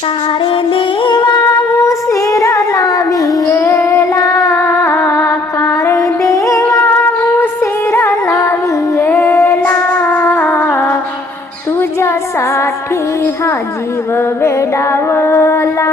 सारे देवा उशीर लावियेला कारे देवा उशीर लावियेला तुझ्यासाठी हा जीव वेडावला.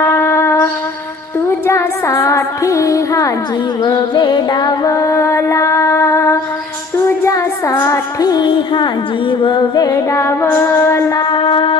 तुझ्यासाठी हा जीव वेडावला. तुझ्यासाठी हा जीव वेडावला.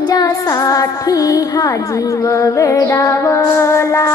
तुझ्यासाठी हा जीव वेडावला.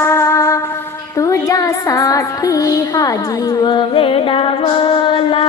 तुझ्यासाठी हा जीव वेडावला.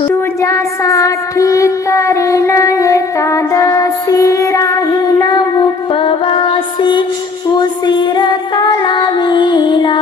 तुझ्यासाठी करण एकादशी राहीन उपवासी उशीर कलावीला.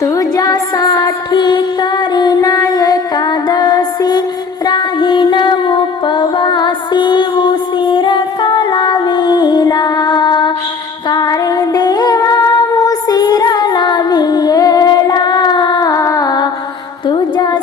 तुझ्यासाठी करण एकादशी राहीन उपवासी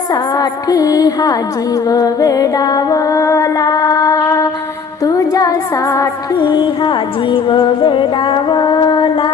तुझ्यासाठी हा जीव वेडावला. तुझ्यासाठी हा जीव वेडावला.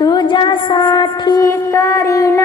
तुझ्यासाठी करीन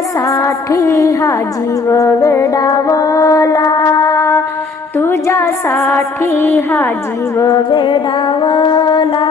तुझ्यासाठी हा जीव वेडावला. तुझ्यासाठी हा जीव वेडावला.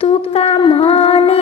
तुका म्हणे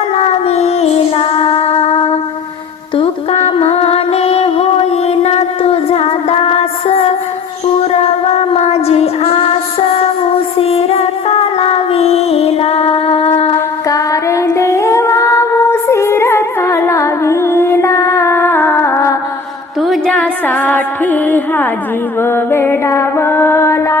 तुझ्यासाठी हा जीव वेडावला.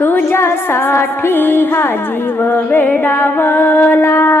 तुझ्यासाठी हा जीव वेडावला.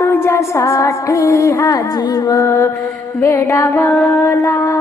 तुझ्यासाठी हा जीव वेडावला.